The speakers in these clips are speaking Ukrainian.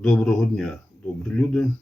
Доброго дня, добрі люди.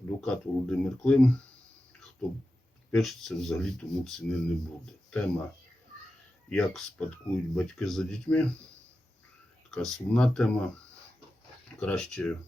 Адвокат Володимир Клим. Хто пишеться, взагалі тому ціни не буде. Тема як спадкують батьки за дітьми. Така сумна тема. Краще,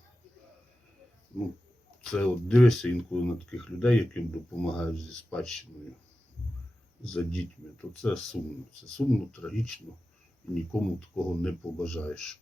ну, це от дивишся інколи на таких людей, яким допомагають зі спадщиною за дітьми, то це сумно. Це сумно, трагічно і нікому такого не побажаєш.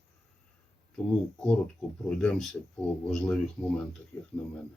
Тому коротко пройдемося по важливих моментах, як на мене.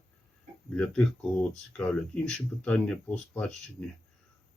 Для тих, кого цікавлять інші питання по спадщині,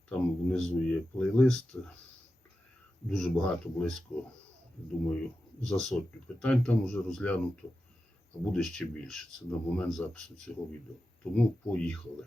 там внизу є плейлист. Дуже багато, близько, думаю, за сотню питань там вже розглянуто, а буде ще більше. Це на момент запису цього відео. Тому поїхали.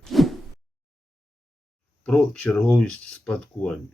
Про черговість спадкування.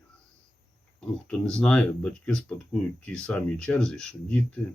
Ну, хто не знає, батьки спадкують в тій самій черзі, що діти,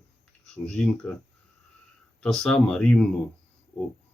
що жінка. Та сама рівно,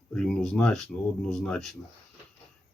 рівнозначно, однозначно.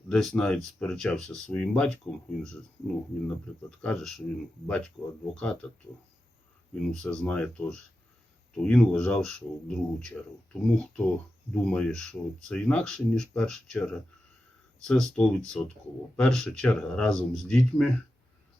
Десь навіть сперечався зі своїм батьком. Він же, ну, він, наприклад, каже, що він батько адвоката, то він усе знає теж. То він вважав, що в другу чергу. Тому хто думає, що це інакше, ніж перша черга, це 100%. Перша черга разом з дітьми,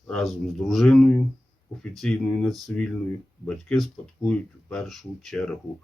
разом з дружиною, офіційною, не цивільною, батьки спадкують у першу чергу.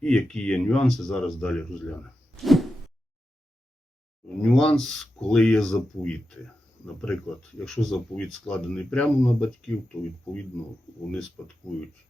І які є нюанси, зараз далі розглянемо. Нюанс, коли є заповіти. Наприклад, якщо заповіт складений прямо на батьків, то відповідно вони спадкують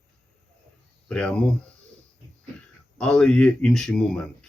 прямо. Але є інші моменти.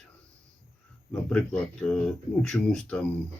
Наприклад, е, ну, чомусь там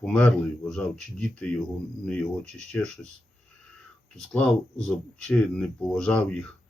померлий, вважав, чи діти його, не його, чи ще щось, то склав чи не поважав їх,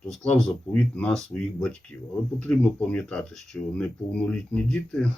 то склав заповіт на своїх батьків. Але потрібно пам'ятати, що неповнолітні діти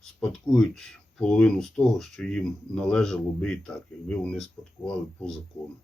спадкують половину з того, що їм належало би і так, якби вони спадкували по закону.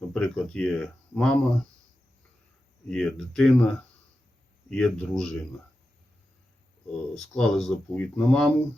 Наприклад, є мама, є дитина, є дружина. Е, Склали заповіт на маму,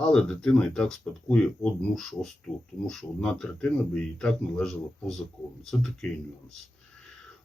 але дитина і так спадкує одну шосту, тому що одна третина би їй так належала по закону. Це такий нюанс.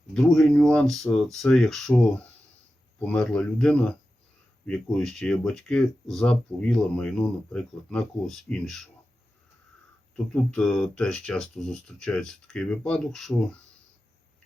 Другий нюанс е, це якщо померла людина, в якої ще є батьки, заповіла майно, наприклад, на когось іншого. То тут е, теж часто зустрічається такий випадок, що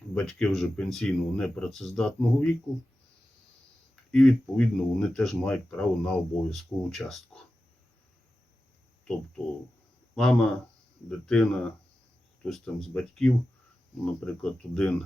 батьки вже пенсійного непрацездатного віку, і відповідно вони теж мають право на обов'язкову частку. Тобто мама, дитина, хтось там з батьків, наприклад, один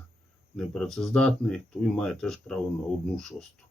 непрацездатний, то він має теж право на одну шосту.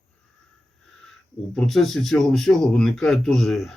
У процесі цього всього виникає теж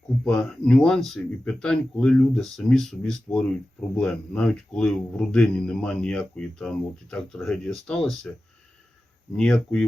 купа нюансів і питань, коли люди самі собі створюють проблеми. Навіть коли в родині немає ніякої там, от і так трагедія сталася, ніякої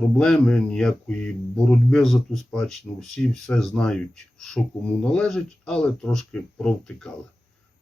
проблеми, ніякої боротьби за ту спадщину. Всі все знають, що кому належить, але трошки провтикали.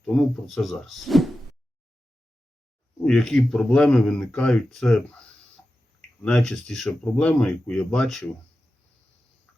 Тому про це зараз. Ну, які проблеми виникають? Це найчастіша проблема, яку я бачив,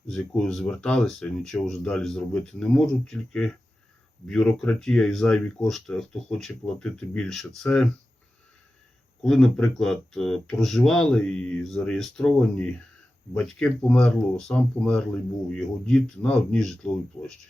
з якою зверталися, нічого вже далі зробити не можуть, тільки бюрократія і зайві кошти, а хто хоче платити більше, це коли, наприклад, е, проживали і зареєстровані батьки померлого, сам померлий був, його дід на одній житловій площі.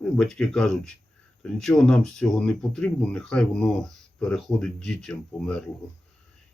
Ну, батьки кажуть, та нічого нам з цього не потрібно, нехай воно переходить дітям померлого.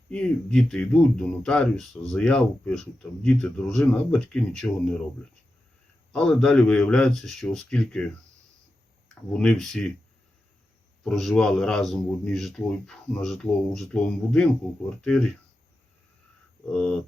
І діти йдуть до нотаріуса, заяву пишуть, там діти, дружина, а батьки нічого не роблять. Але далі виявляється, що оскільки вони всі проживали разом в одній житловій, на житловому, житловому будинку, у квартирі, е,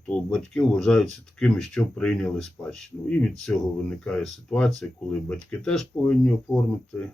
то батьки вважаються такими, що прийняли спадщину. І від цього виникає ситуація, коли батьки теж повинні оформити,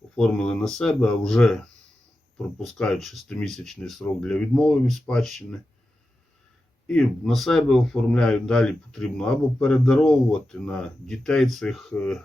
оформили на себе, а вже пропускають шестимісячний срок для відмови від спадщини. І на себе оформляють. Далі потрібно або передаровувати на дітей цих, е,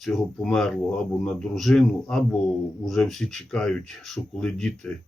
цього померлого, або на дружину, або вже всі чекають, що коли діти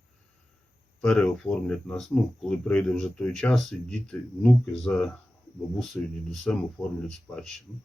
переоформлять нас, ну, коли прийде вже той час, і діти, внуки за бабусею, дідусем оформлять спадщину.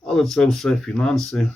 Але це все фінанси,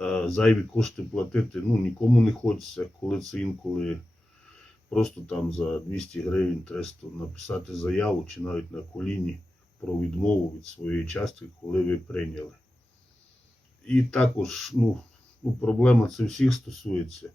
е, зайві кошти платити ну, нікому не хочеться, коли це інколи просто там за 200 гривень треба написати заяву чи навіть на коліні про відмову від своєї частки, коли ви прийняли. І також, ну, ну проблема це всіх стосується.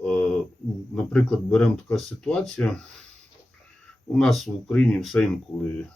Е, Наприклад, беремо така ситуація. У нас в Україні все інколи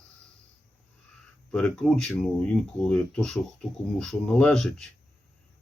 перекручено, інколи то, що хто кому що належить,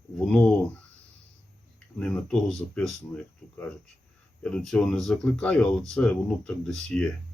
воно не на того записано, як то кажуть. Я до цього не закликаю, але це воно так десь є.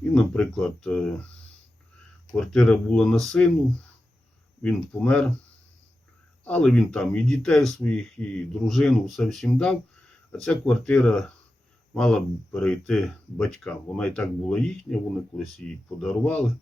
І, наприклад, е, квартира була на сину, він помер, але він там і дітей своїх, і дружину, все всім дав. А ця квартира мала б перейти батькам. Вона і так була їхня, вони колись її подарували,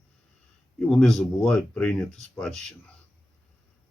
і вони забувають прийняти спадщину.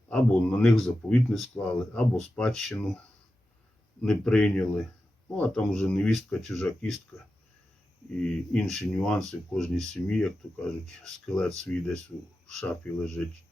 Або на них заповіт не склали, або спадщину не прийняли. Ну, а там вже невістка, чужа кістка і інші нюанси в кожній сім'ї, як то кажуть, скелет свій десь у шафі лежить.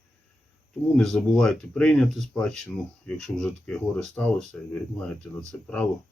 Тому не забувайте прийняти спадщину, якщо вже таке горе сталося, і ви маєте на це право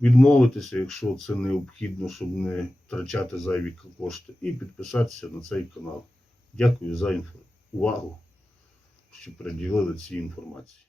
відмовитися, якщо це необхідно, щоб не втрачати зайві кошти, і підписатися на цей канал. Дякую за увагу, що приділили цій інформації.